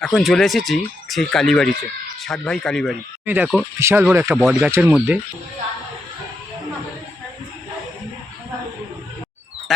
এখন চলে এসেছি সেই কালীবাড়িতে, সাত ভাই কালীবাড়ি। এই দেখো, বিশাল বড় একটা বট গাছের মধ্যে।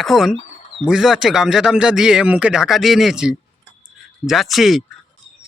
এখন বুঝতে পারছ, গামছা টামছা দিয়ে মুখে ঢাকা দিয়ে নিয়েছি। যাচ্ছি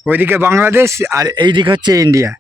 ওইদিকে বাংলাদেশ আর এইদিকে হচ্ছে ইন্ডিয়া।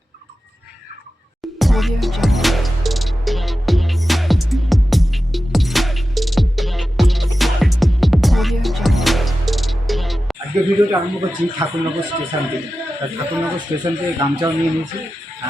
আজকে ভিডিওটা আরম্ভ করছি ঠাকুরনগর স্টেশন থেকে। আর ঠাকুরনগর স্টেশন থেকে গামছাও নিয়ে নিয়েছি,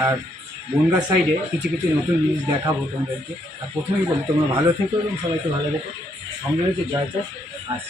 আর বনগাঁ সাইডে কিছু কিছু নতুন জিনিস দেখাবো তোমাদেরকে। আর প্রথমেই বলি, তোমরা ভালো থেকো এবং সবাইকে ভালো রেখো। সঙ্গে রয়েছে জয়চাষ আর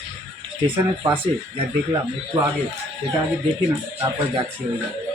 স্টেশনের পাশে যা দেখলাম একটু আগে, সেটা আগে দেখে না তারপর যাচ্ছি ওই জায়গায়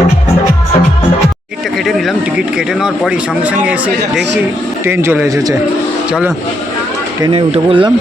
টিকিটটা কেটে নিলাম, টিকিট কেটে নেওয়ার পরই সঙ্গে সঙ্গে এসে দেখি ট্রেন চলে এসেছে। চলো, ট্রেনে উঠে পড়লাম।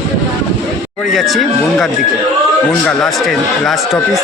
পরে যাচ্ছি বনগার দিকে। Bangaon last train last office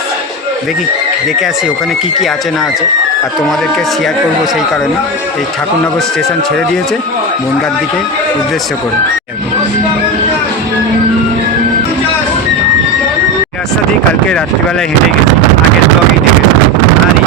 দেখি, দেখে আসি ওখানে কি কি আছে না আছে। আর তোমাদেরকে শেয়ার করব সেই কারণে। এই ঠাকুরনগর স্টেশন ছেড়ে দিয়েছে বনগার দিকে উদ্দেশ্য করে। রাস্তা দিয়ে কালকে রাত্রিবেলায় হেঁটে গেছি। আগের ব্লগেই দেখেছি আর এই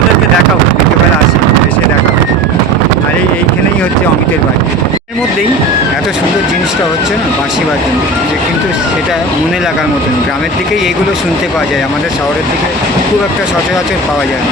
ওদেরকে দেখাবো বিকেলবেলা আসে এসে দেখাবো আর এই এইখানেই হচ্ছে অমিতের বাড়ি এর মধ্যেই এত সুন্দর জিনিসটা হচ্ছে না বাঁশি বাজন যে সেটা মনে লাগার মতন। গ্রামের দিকেই এইগুলো শুনতে পাওয়া যায়, আমাদের শহরের দিকে খুব একটা সচরাচর পাওয়া যায়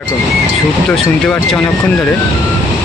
দেখো, সুখ তো শুনতে পাচ্ছি অনেকক্ষণ ধরে,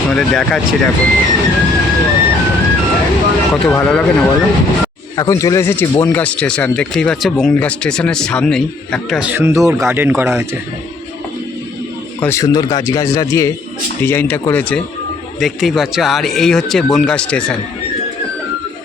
তোমাদের দেখাচ্ছি, দেখো। কত ভালো লাগে না বলো? এখন চলে এসেছি বনগাঁ স্টেশন, দেখতেই পাচ্ছ বনগাঁ স্টেশনের সামনেই একটা সুন্দর গার্ডেন করা হয়েছে। কত সুন্দর গাছ গাছরা দিয়ে ডিজাইনটা করেছে, দেখতেই পাচ্ছ। আর এই হচ্ছে বনগাঁ স্টেশন।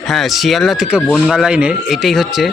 হ্যাঁ শিয়ালদা থেকে বনগাঁ লাইনে এটাই হচ্ছে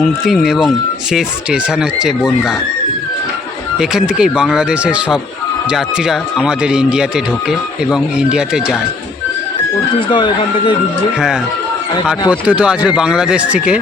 অন্তিম এবং শেষ স্টেশন হচ্ছে বনগাঁ। এখান থেকেই বাংলাদেশের সব যাত্রীরা আমাদের ইন্ডিয়াতে ঢোকে এবং ইন্ডিয়াতে যায়। এখান ঢুকবে। হ্যাঁ আর প্রত্যুত আসবে বাংলাদেশ থেকে।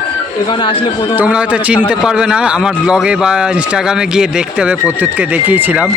এখানে আসলে তোমরা হয়তো চিনতে পারবে না আমার ব্লগে বা ইনস্টাগ্রামে গিয়ে দেখতে হবে প্রত্যুতকে দেখিয়েছিলাম।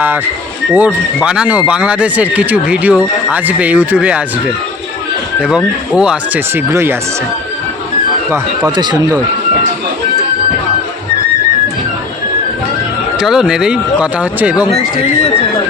আর ওর বানানো বাংলাদেশের কিছু ভিডিও আসবে ইউটিউবে আসবে। এবং ও আসছে শীঘ্রই আসছে। বাহ কত সুন্দর। চলো নেবেই কথা হচ্ছে এবং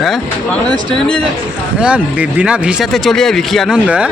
হ্যাঁ? বাংলাদেশ ট্রেনে নিয়ে যাচ্ছে। হ্যাঁ বিনা ভিসাতে চলে যাবি কি আনন্দ হ্যাঁ?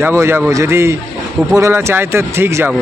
যাব যাব যদি উপরওয়ালা চায় তো ঠিক যাব।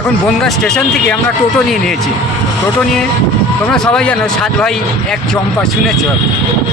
এখন বনগাঁ স্টেশন থেকে আমরা টোটো নিয়ে নিয়েছি। টোটো নিয়ে তোমরা সবাই জানো সাত ভাই এক চম্পা শুনেছ?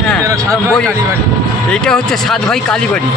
হ্যাঁ। এইটা হচ্ছে সাত ভাই কালীবাড়ি।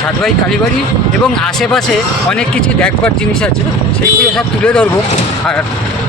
সাত ভাই কালীবাড়ি এবং আশেপাশে অনেক কিছু দেখবার জিনিস আছে সেইগুলো সব তুলে ধরবো। আর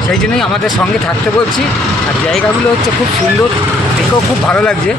সেই জন্যই আমাদের সঙ্গে থাকতে বলছি। আর জায়গাগুলো হচ্ছে খুব সুন্দর দেখেও খুব ভালো লাগছে।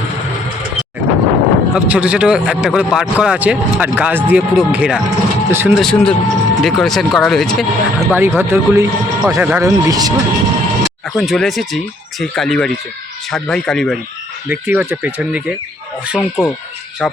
সব ছোটো ছোটো একটা করে পার্ক করা আছে আর গাছ দিয়ে পুরো ঘেরা। তো সুন্দর সুন্দর ডেকোরেশন করা রয়েছে। আর বাড়ি ঘরদরগুলি অসাধারণ দৃশ্য। এখন চলে এসেছি সেই কালীবাড়িতে, সাত ভাই কালীবাড়ি। দেখতেই পাচ্ছে পেছন দিকে অসংখ্য সব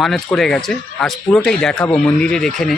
মানত করে গেছে। আজ পুরোটাই দেখাবো মন্দিরের এখানে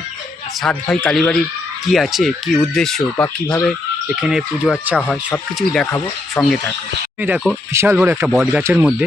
সাত ভাই কালীবাড়ির কি আছে, কি উদ্দেশ্য বা কীভাবে এখানে পুজো আচ্ছা হয়, সব কিছুই দেখাবো সঙ্গে থাকো। তুমি দেখো, বিশাল বড় একটা বট গাছের মধ্যে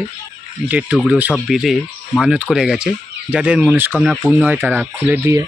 ইটের টুকরো সব বেঁধে মানত করে গেছে। যাদের মনস্কামনা পূর্ণ হয় তারা খুলে দিয়ে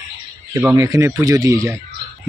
এবং এখানে পুজো দিয়ে যায়।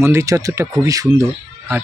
মন্দির চত্বরটা খুবই সুন্দর আর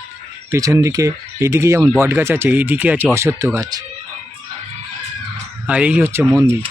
পেছন দিকে এদিকে যেমন বট গাছ আছে, এইদিকে আছে অশ্বত্থ গাছ। আর এই হচ্ছে মন্দির,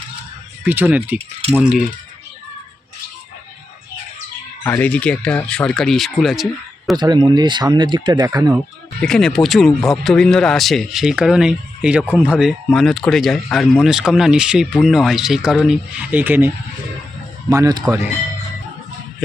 পিছনের দিক, মন্দিরে। আর এইদিকে একটা সরকারি স্কুল আছে। তো তাহলে মন্দিরের সামনের দিকটা দেখানো হোক। এখানে প্রচুর ভক্তবৃন্দরা আসে, সেই কারণেই এইরকমভাবে মানত করে যায়। আর মনস্কামনা নিশ্চয়ই পূর্ণ হয়, সেই কারণেই এইখানে মানত করে।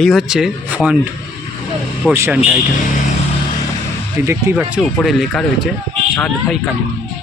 এই হচ্ছে ফন্ড পোর্শনটা এটা। দেখতেই পাচ্ছ, উপরে লেখা রয়েছে, সাত ভাই কালী মন্দির।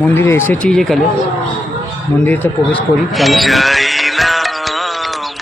মন্দিরে এসেছি যে কালে মন্দিরে প্রবেশ করি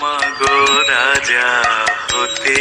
মাগো রাজা হতে।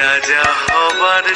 রাজা হবার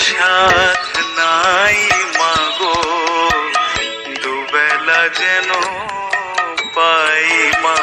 নাই মাগো। যেন পাই মা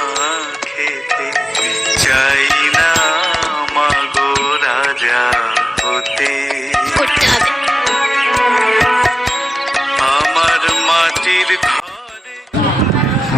চাই না মাগো রাজা হতে। আমার মাটির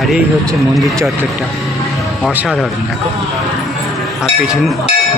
আর এই হচ্ছে মন্দির চত্বরটা। অসাধারণ দেখো। আর পেছন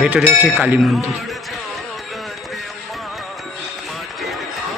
ভেতরে হচ্ছে কালী মন্দির।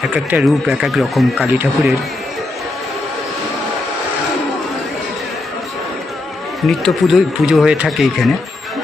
এক একটা রূপ এক এক রকম। কালী ঠাকুরের নিত্য পুজো পুজো হয়ে থাকে এখানে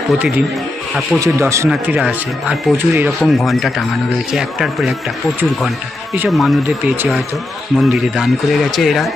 প্রতিদিন। আর প্রচুর দর্শনার্থীরা আসে। আর প্রচুর এরকম ঘণ্টা টাঙানো রয়েছে। একটার পর একটা প্রচুর ঘণ্টা। এইসব মানুষদের পেয়েছে হয়তো মন্দিরে দান করে গেছে এরা।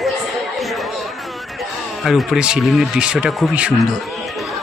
আর উপরে সিলিংয়ের দৃশ্যটা খুবই সুন্দর।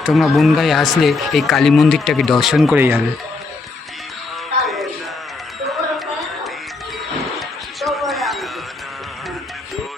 তোমরা বনগাঁয়ে আসলে এই কালী মন্দিরটাকে দর্শন করে যাবে।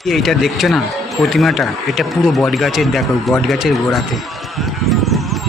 এইটা দেখছ না? প্রতিমাটা, এটা পুরো বটগাছের দেখো, বটগাছের গোড়াতে।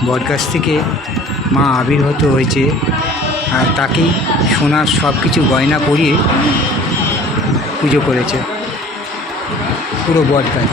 বটগাছ থেকে মা আবির্ভূত হয়েছে আর তাকেই সোনার সব কিছু গয়না পরিয়ে পুজো করেছে। পুরো বটগাছ।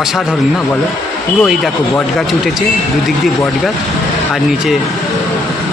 অসাধারণ না বলো? পুরো এই দেখো, বটগাছ উঠেছে, দুদিক দিয়ে বটগাছ আর নিচে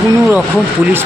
কোনো রকম পুলিশ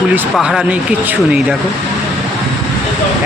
পুলিশ পাহারা নেই, কিচ্ছু নেই দেখো।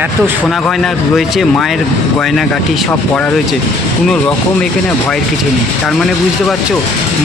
এত সোনা গয়না রয়েছে, মায়ের গয়না গাঠি সব পড়া রয়েছে। কোনো রকম এখানে ভয়ের কিছু নেই। তার মানে বুঝতে পারছ,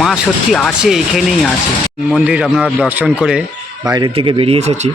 মা সত্যি আসে, এখানেই আছে মন্দির আপনারা দর্শন করে বাইরের দিকে বেরিয়ে এসেছি,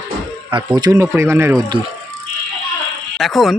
আর প্রচণ্ড পরিমাণে রোদ্দুর। এখন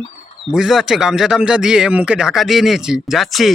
বুঝতে পারছ, গামছা টামছা দিয়ে মুখে ঢাকা দিয়ে নিয়েছি। যাচ্ছি,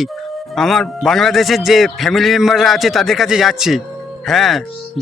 আমার বাংলাদেশের যে ফ্যামিলি মেম্বাররা আছে তাদের কাছে যাচ্ছি। হ্যাঁ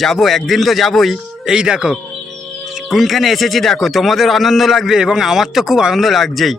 যাব, একদিন তো যাবই। এই দেখো কোনখানে এসেছি দেখো, তোমাদের আনন্দ লাগবে এবং আমার তো খুব আনন্দ লাগছেই।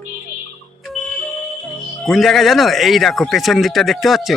কোন জায়গায় জানো? এই দেখো, পেছন দিকটা দেখতে পাচ্ছ?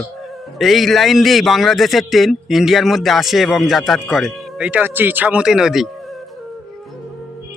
এই লাইন দিয়েই বাংলাদেশের ট্রেন ইন্ডিয়ার মধ্যে আসে এবং যাতায়াত করে। এইটা হচ্ছে ইছামতি নদী।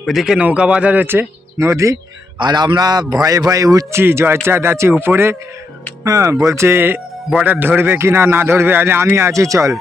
ওদিকে নৌকা বাঁধা রয়েছে নদী, আর আমরা ভয়ে ভয়ে উঠছি জয়চাঁদ আছি উপরে। হ্যাঁ বলছে, বর্ডার ধরবে কি না না ধরবে? আরে আমি আছি, চল।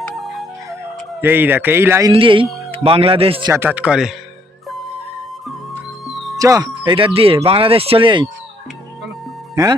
এই দেখ, এই লাইন দিয়েই বাংলাদেশ যাতায়াত করে। চ এইটার দিয়ে বাংলাদেশ চলে যাই হ্যাঁ?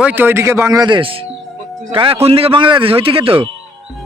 ওই তো ওইদিকে বাংলাদেশ। কাকা কোন দিকে বাংলাদেশ? ওই দিকে তো?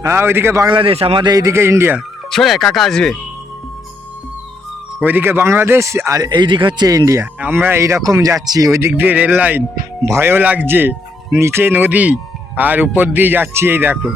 হ্যাঁ ওইদিকে বাংলাদেশ আমাদের এইদিকে ইন্ডিয়া। সরে কাকা আসবে। ওইদিকে বাংলাদেশ আর এইদিকে হচ্ছে ইন্ডিয়া। আমরা এইরকম যাচ্ছি ওই দিক দিয়ে রেল লাইন। ভয়ও লাগছে। নিচে নদী আর উপর দিয়ে যাচ্ছি এই দেখো।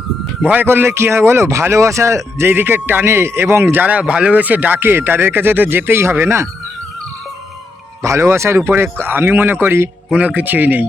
ভয় করলে কি হয় বলো? ভালোবাসা যেই দিকে টানে এবং যারা ভালোবেসে ডাকে তাদের কাছে তো যেতেই হবে না? ভালোবাসার উপরে আমি মনে করি কোনো কিছুই নেই।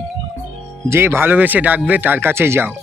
যে ভালোবেসে ডাকবে তার কাছে যাও।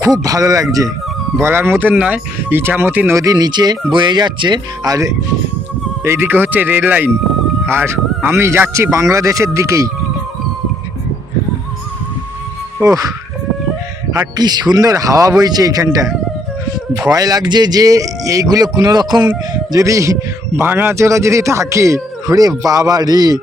খুব ভালো লাগছে। বলার মতন নয়, ইছামতি নদী নিচে বয়ে যাচ্ছে আর এইদিকে হচ্ছে রেল লাইন। আর আমি যাচ্ছি বাংলাদেশের দিকেই। ওহ, আর কি সুন্দর হাওয়া বইছে এইখানটা। ভয় লাগছে যে এইগুলো কোনো রকম যদি ভাঙাচোরা যদি থাকে ওরে বাবা রে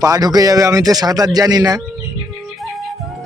পা ঢুকে যাবে আমি তো সাঁতার জানি না।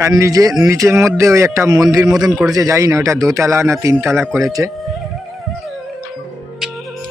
আর নিজে নিচের মধ্যে ওই একটা মন্দির মতন করেছে যাই না ওটা দোতলা না তিনতলা করেছে।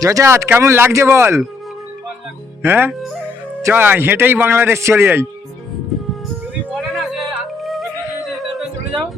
জজাত কেমন লাগছে বল? হ্যাঁ? চ হেঁটেই বাংলাদেশ চলে যাই।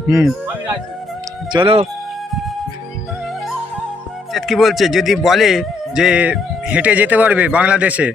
হুম। চলে। চলো কি বলছে? যদি বলে যে হেঁটে যেতে পারবে বাংলাদেশে,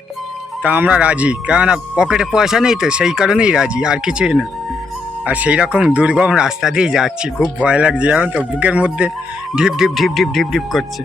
তা আমরা রাজি। কেননা পকেটে পয়সা নেই তো, সেই কারণেই রাজি, আর কিছুই না। আর সেই রকম দুর্গম রাস্তা দিয়ে যাচ্ছি, খুব ভয় লাগছে জানো তো, বুকের মধ্যে ঢিপ ঢিপ ঢিপ ঢিপ ঢিপ ঢিপ করছে।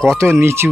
কত নিচু।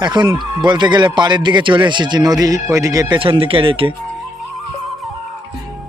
এখন বলতে গেলে পাড়ের দিকে চলে এসেছি, নদী ওইদিকে পেছন দিকে রেখে।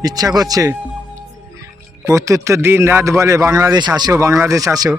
ইচ্ছা করছে প্রত্যুত্তর দিন রাত বলে, বাংলাদেশ আসো বাংলাদেশ আসো।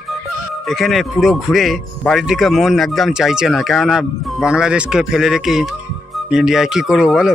এখানে পুরো ঘুরে বাড়ির দিকে মন একদম চাইছে না, কেননা বাংলাদেশকে ফেলে রেখে ইন্ডিয়ায় কী করব বলো?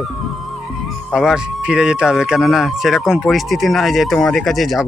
আবার ফিরে যেতে হবে, কেননা সেরকম পরিস্থিতি নয় যে তোমাদের কাছে যাব।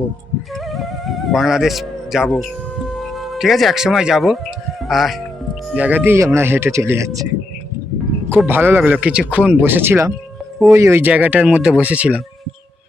বাংলাদেশ যাব। ঠিক আছে এক সময় যাব। আর জায়গা দিয়েই আমরা হেঁটে চলে যাচ্ছি। খুব ভালো লাগল, কিছুক্ষণ বসেছিলাম, ওই ওই জায়গাটার মধ্যে বসেছিলাম।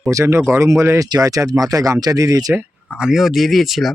প্রচণ্ড গরম বলে জয়চাঁদ মাথায় গামছা দিয়ে দিয়েছে। আমিও দিয়ে দিয়েছিলাম।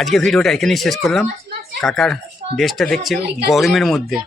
আজকে ভিডিওটা এখানেই শেষ করলাম। কাকার ড্রেসটা দেখছি গরমের মধ্যে।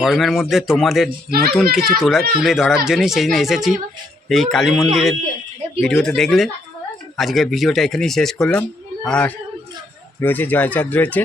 গরমের মধ্যে তোমাদের নতুন কিছু তোলা, তুলে ধরার জন্যই সেই এসেছি। এই কালী মন্দিরের ভিডিওতে দেখলে। আজকে ভিডিওটা এখানেই শেষ করলাম। আর রয়েছে জয়চাঁদ রয়েছে।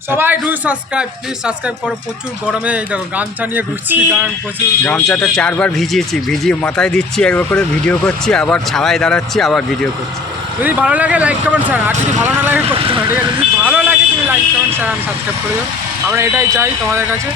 সবাই ডু সাবস্ক্রাইব প্লিজ সাবস্ক্রাইব করো প্রচুর গরমে এই দেখো গামছা নিয়ে ঘুরছি কারণ প্রচুর গামছাটা চারবার ভিজিয়েছি ভিজিয়ে মাথায় দিচ্ছি একবার করে ভিডিও করছি আবার ছাড়াই দাঁড়াচ্ছি আবার ভিডিও করছি। যদি ভালো লাগে লাইক কমেন্ট শেয়ার আর যদি ভালো না লাগে করতে না ঠিক আছে? যদি ভালো লাগে তুমি লাইক কমেন্ট শেয়ার আর সাবস্ক্রাইব করে দিও। আমরা এটাই চাই তোমাদের কাছে।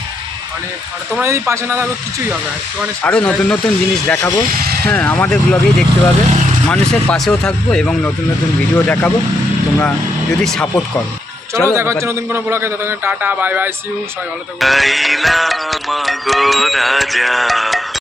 মানে মানে তোমরা যদি পাশে না থাকো কিছুই হবে না। মানে আরও নতুন নতুন জিনিস দেখাবো। হ্যাঁ আমাদের ব্লগেই দেখতে পাবে। মানুষের পাশেও থাকব এবং নতুন নতুন ভিডিও দেখাবো। তোমরা যদি সাপোর্ট করো। চলো দেখা হচ্ছে নতুন কোনো ব্লগে ততক্ষণ টাটা বাই বাই সিউ সবাই ভালো থাকো। গাইলাম গো রাজা।